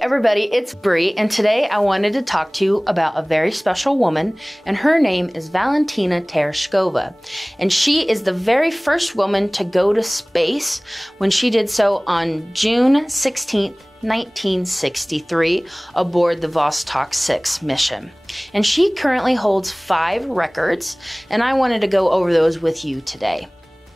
everybody, it's Bree, and today I wanted to talk to you about a very special woman, and her name is Valentina Tereshkova. And she is the very first woman to go to space when she did so on June 16th, 1963, aboard the Vostok 6 mission. And she currently holds five records, and I wanted to go over those with you today.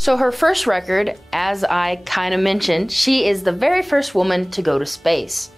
So, her first record, as I kind of mentioned, she is the very first woman to go to space.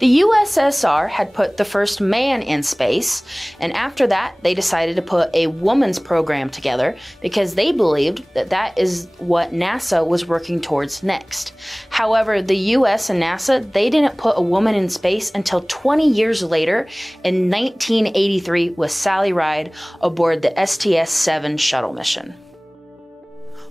The USSR had put the first man in space, and after that, they decided to put a woman's program together because they believed that that is what NASA was working towards next. However, the US and NASA, they didn't put a woman in space until 20 years later in 1983 with Sally Ride aboard the STS 7 shuttle mission.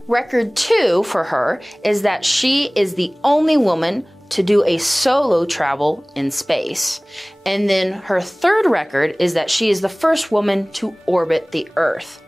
Record two for her is that she is the only woman to do a solo travel in space. And then her third record is that she is the first woman to orbit the Earth.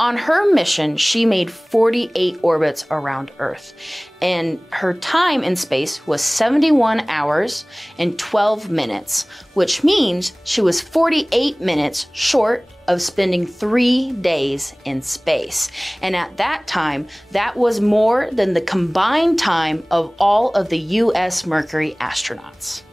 On her mission, she made 48 orbits around Earth, and her time in space was 71 hours and 12 minutes, which means she was 48 minutes short of spending three days in space. And at that time, that was more than the combined time of all of the US Mercury astronauts.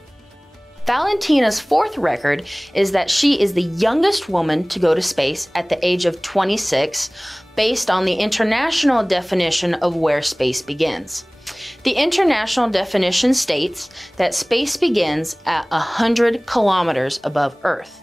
Valentina's fourth record is that she is the youngest woman to go to space at the age of 26, based on the international definition of where space begins. The international definition states that space begins at 100 kilometers above Earth.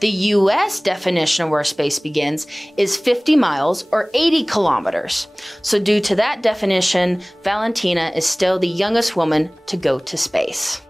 The US definition of where space begins is 50 miles or 80 kilometers. So, due to that definition, Valentina is still the youngest woman to go to space.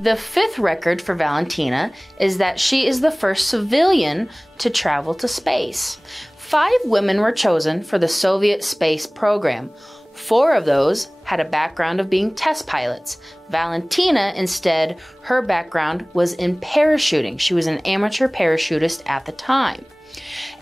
The fifth record for Valentina is that she is the first civilian to travel to space. Five women were chosen for the Soviet space program. Four of those had a background of being test pilots. Valentina, instead, her background was in parachuting. She was an amateur parachutist at the time.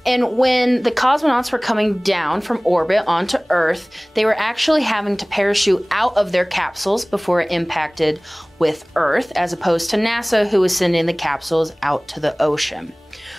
And when the cosmonauts were coming down from orbit onto Earth, they were actually having to parachute out of their capsules before it impacted with Earth, as opposed to NASA, who was sending the capsules out to the ocean.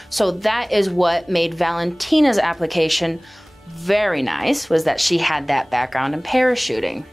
So that is what made Valentina's application very nice, was that she had that background in parachuting.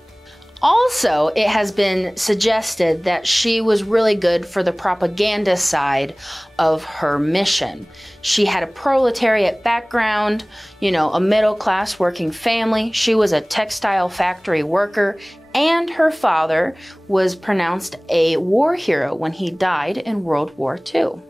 Also, it has been suggested that she was really good for the propaganda side of her mission. She had a proletariat background, you know, a middle class working family. She was a textile factory worker, and her father was pronounced a war hero when he died in World War II.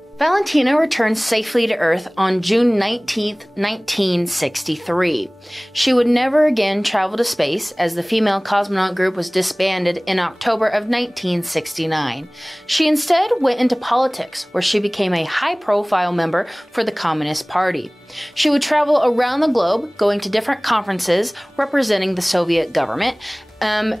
Valentina returned safely to Earth on June 19, 1963. She would never again travel to space as the female cosmonaut group was disbanded in October of 1969. She instead went into politics, where she became a high profile member for the Communist Party. She would travel around the globe, going to different conferences representing the Soviet government. Um,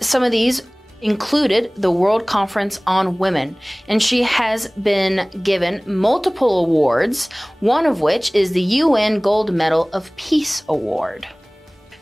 some of these included the World Conference on Women, and she has been given multiple awards, one of which is the UN Gold Medal of Peace Award.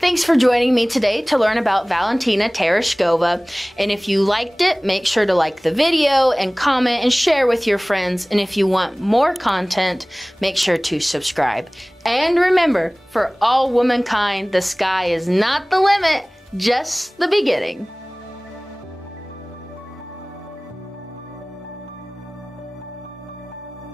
Thanks for joining me today to learn about Valentina Tereshkova. And if you liked it, make sure to like the video and comment and share with your friends. And if you want more content, make sure to subscribe. And remember, for all womankind, the sky is not the limit, just the beginning.